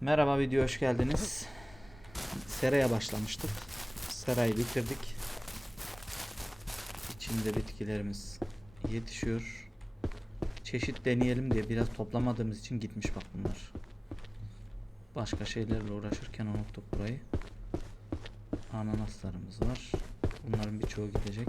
Merhaba video hoş geldiniz. Seraya başlamıştık. Serayı bitirdik. İçinde bitkilerimiz yetişiyor. Çeşit deneyelim diye biraz toplamadığımız için gitmiş bak bunlar. Başka şeylerle uğraşırken unuttuk burayı. Ananaslarımız var. Bunların birçoğu gidecek.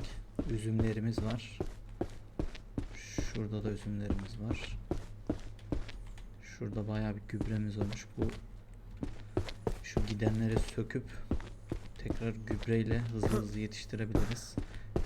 Üzümlerimiz var. Şurada da üzümlerimiz var. Şurada bayağı bir gübremiz olmuş. Bu gidenleri söküp tekrar gübreyle hızlı hızlı yetiştirebiliriz.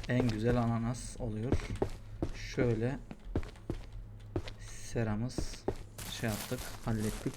En güzel ananas oluyor. Şöyle seramız şey yaptık, hallettik.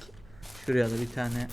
Şuraya da bir tane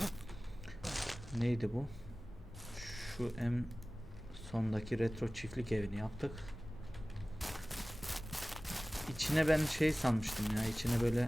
neydi bu? Şu en sondaki retro çiftlik evini yaptık. İçine ben şey sanmıştım ya. içine böyle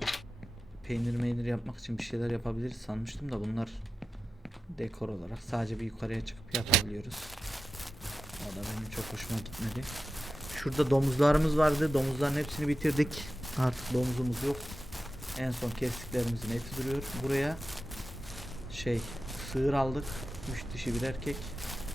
peynir meynir yapmak için bir şeyler yapabiliriz sanmıştım da bunlar dekor olarak sadece bir yukarıya çıkıp yapabiliyoruz. O da benim çok hoşuma gitmedi. Şurada domuzlarımız vardı. Domuzların hepsini bitirdik. Artık domuzumuz yok. En son kestiklerimizin eti duruyor. Buraya şey sığır aldık. Üç dişi bir erkek.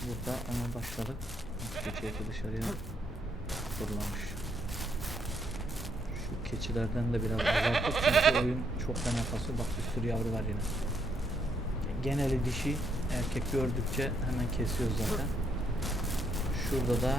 Burada ona başladık. Keçi dışarıya fırlamış. Şu keçilerden de biraz azalttık çünkü oyun çok fena kasıyor. Bak bir sürü yavru var yine. Geneli dişi erkek gördükçe hemen kesiyoruz zaten. Şurada da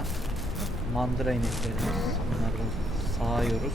mandıra ineklerimiz. Bunları sağıyoruz.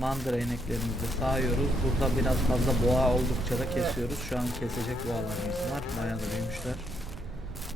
Mandıra ineklerimizi sağıyoruz. Burada biraz fazla boğa oldukça da kesiyoruz. Şu an kesecek boğalarımız var. Bayağı da büyümüşler.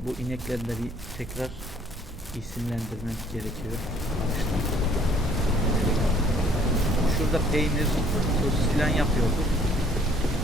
Bu inekleri de bir tekrar isimlendirmek gerekiyor. Şurada peynir, sosis falan yapıyorduk.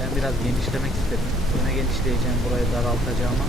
Ben biraz genişlemek istedim. Öne genişleyeceğim, burayı daraltacağıma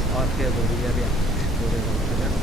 şu arkaya doğru yer yapmış. Buraya daraltacağım.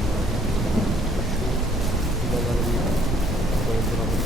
Şu kiloları bir dolduralım.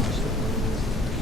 Başlıkları yazılmış.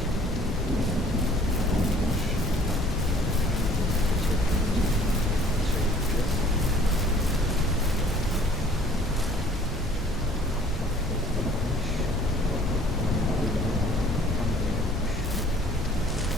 Şey yapacağız.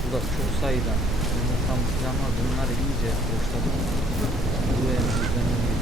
Bu da çok sayıda yumurtamız falan var. Bunları iyice boşladık. Buraya düzenlemeyi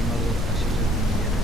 Bunları da taşıyacağız yeni yere.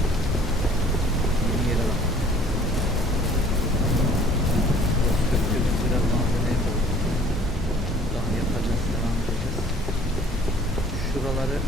Yeni yere bak. Söktüğümüz biraz malzemeye koyduk. Daha yapacağız, devam edeceğiz. Şuraları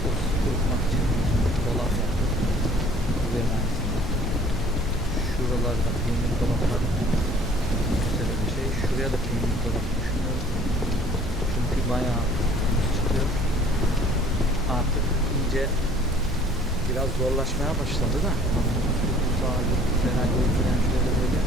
sos kurutmak için dolap yaptık. Merkezinde. Şuralarda peynir dolapları güzel bir şey. Şuraya da peynir dolap düşünüyorum. Çünkü bayağı çıkıyor. Artık iyice biraz zorlaşmaya başladı da. Yok, herhalde öldüren şöyle böyle.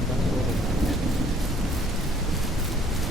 Biraz zor.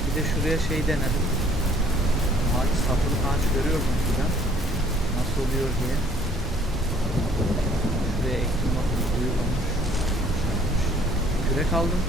Bir de şuraya şey denedim. Ağaç sapılık ağaç görüyor musun? Nasıl oluyor diye. Şuraya ektim bakın büyük. Kürek aldım.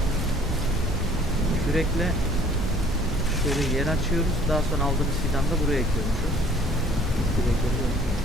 Kürekle şöyle yer açıyoruz. Daha sonra aldığımız fidanı da buraya. Şuraya görüyor musun?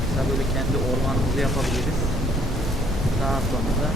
Mesela böyle kendi ormanımızı yapabiliriz. Daha sonra da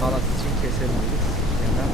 halat için kesebiliriz. Ya da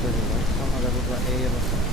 kesebiliriz. Sonra da burada E'ye alıyoruz.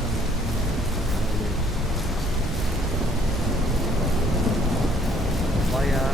Bayağı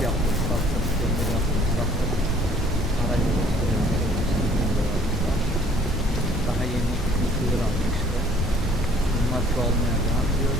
sosis aldık işte. Bunlar çoğalmaya devam ediyor.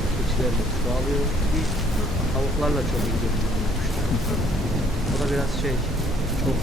Çoğalıyor. Bir tavuklarla çok ilgileniyormuşlar. O da biraz şey, çok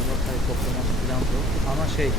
yumurtayı toplaması falan zor. Ama şey,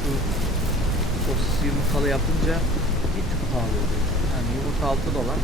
şu sosis yumurtalı yapınca bir tık pahalı oluyor. Yani yumurta 6 dolar,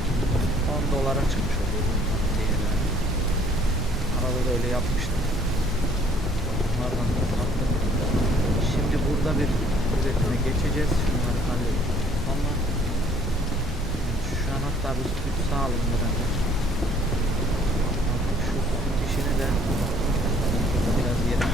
10 dolara çıkmış oluyor yumurtanın değeri. Arada da öyle yapmıştım. Bunlardan da sattım. Şimdi burada bir üretime geçeceğiz. Şunları halledeceğiz. Ama şu an hatta bir süt sağlığında bence. Artık şu süt işini de biraz yerim.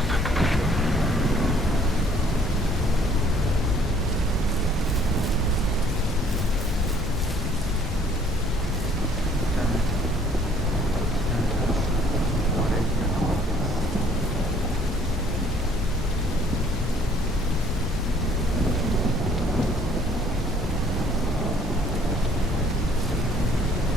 Bir tane, iki tane kuş var elde.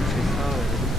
Bir şey sağ verelim.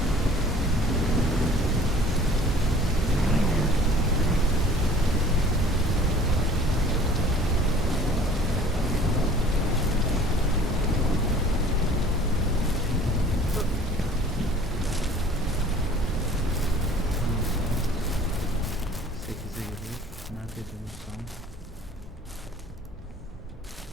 Sekize geliyor. Neredeydi bu sound?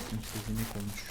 Bayağı isimsizlik olmuş.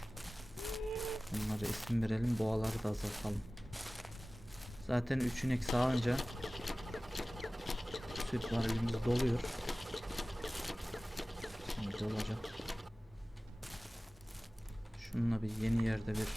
Bunlara isim verelim, boğaları da azaltalım. Zaten 3 inek sağınca süt var elimiz doluyor. Şimdi dolacak. Şununla bir yeni yerde bir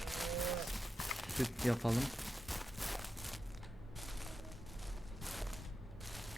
süt yapalım.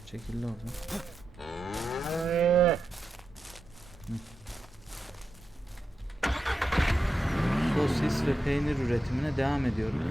Çekildi oradan. sosis ve peynir üretimine devam ediyorum.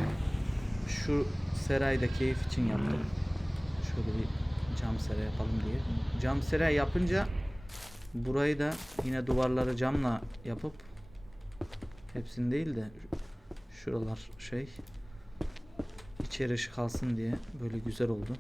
Şu serayı da keyif için yaptım. Şöyle bir cam sera yapalım diye. Cam sera yapınca burayı da yine duvarları camla yapıp hepsini değil de şuralar şey içeri ışık alsın diye böyle güzel oldu.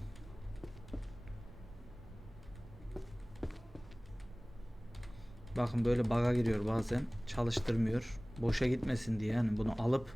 Bakın böyle baga giriyor bazen. Çalıştırmıyor. Boşa gitmesin diye yani bunu alıp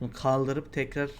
bunu kaldırıp tekrar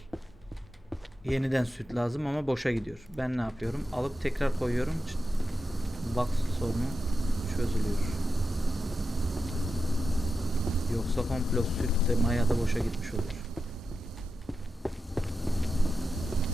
yeniden süt lazım ama boşa gidiyor. Ben ne yapıyorum? Alıp tekrar koyuyorum. Box sorunu çözülüyor. Yoksa komple süt de maya da boşa gitmiş olur.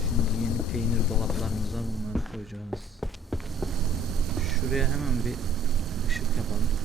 Şimdi yeni peynir dolaplarımıza bunları koyacağız. Şuraya hemen bir ışık yapalım.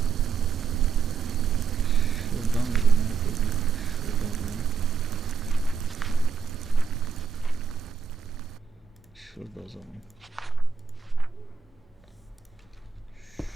Şurada o zaman.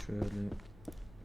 Şöyle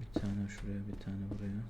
bir tane şuraya bir tane buraya.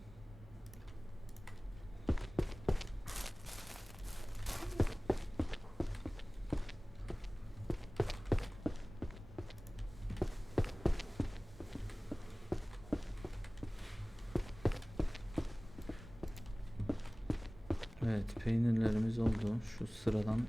Evet peynirlerimiz oldu. Şu sıradan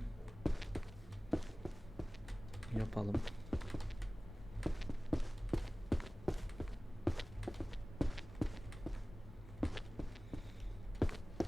yapalım.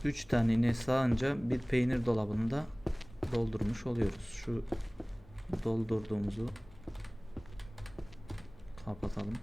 Üç tane ineği sağınca bir peynir dolabını da doldurmuş oluyoruz. Şu doldurduğumuzu kapatalım.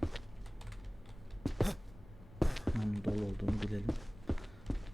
Onun dolu olduğunu bilelim.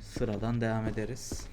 Sıradan devam ederiz.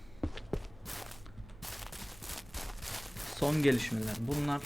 Son gelişmeler. Bunlar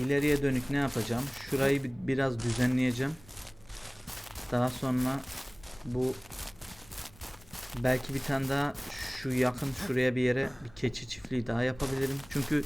ileriye dönük ne yapacağım? Şurayı bir- biraz düzenleyeceğim. Daha sonra bu belki bir tane daha şu yakın şuraya bir yere bir keçi çiftliği daha yapabilirim. Çünkü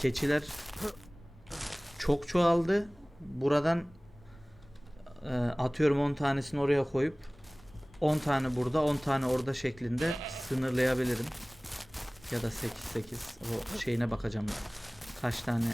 keçiler çok çoğaldı. Buradan e, atıyorum 10 tanesini oraya koyup 10 tane burada 10 tane orada şeklinde sınırlayabilirim. Ya da 8 8 o şeyine bakacağım. Kaç tane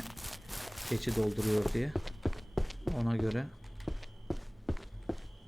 keçi dolduruyor diye. Ona göre.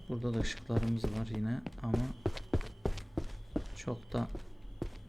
Burada da ışıklarımız var yine ama çok da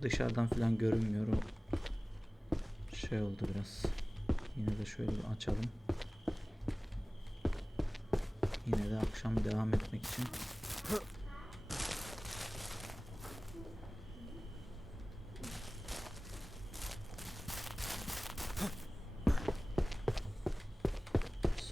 dışarıdan falan görünmüyor o şey oldu biraz. Yine de şöyle bir açalım. Yine de akşam devam etmek için.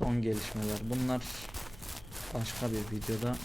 Son gelişmeler. Bunlar başka bir videoda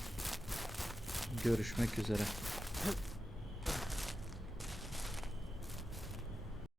görüşmek üzere.